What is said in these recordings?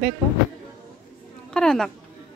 беко қара ана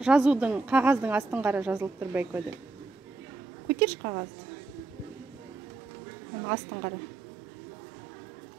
жазудың қағаздың астын қара жазылып тұр беко деп. Көтерші қағазды астын қара.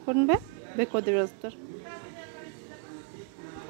Көрдің бе? Деп жазып тұр.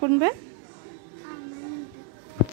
Көрдің бе?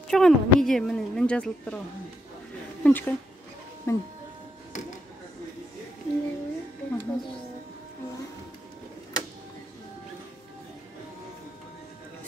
Жоқ ана неде міне міне жазылып тұр ғой? Мінішке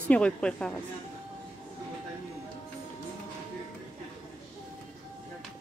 міне үстіне қойып қой қағаз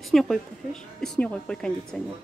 үстіне қойып қойсайшы үстіне қойып қой кондиционер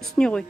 үстіне қой